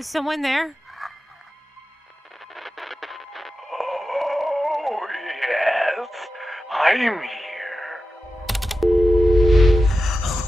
Is someone there? Oh, yes. I'm here. Oh,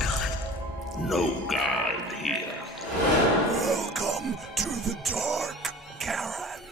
no guard here. Welcome to the dark, Karen.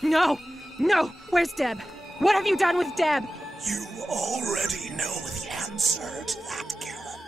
No! No! Where's Deb? What have you done with Deb? You already know the answer to that, Karen.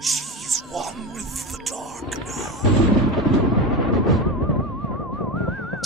She's one with the dark now.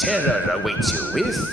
Terror awaits you with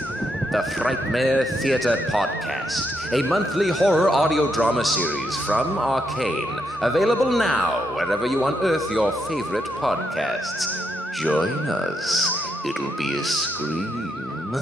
the Frightmare Theatre Podcast, a monthly horror audio drama series from Arcane, available now wherever you unearth your favorite podcasts. Join us. It'll be a scream.